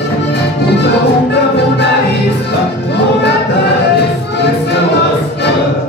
Então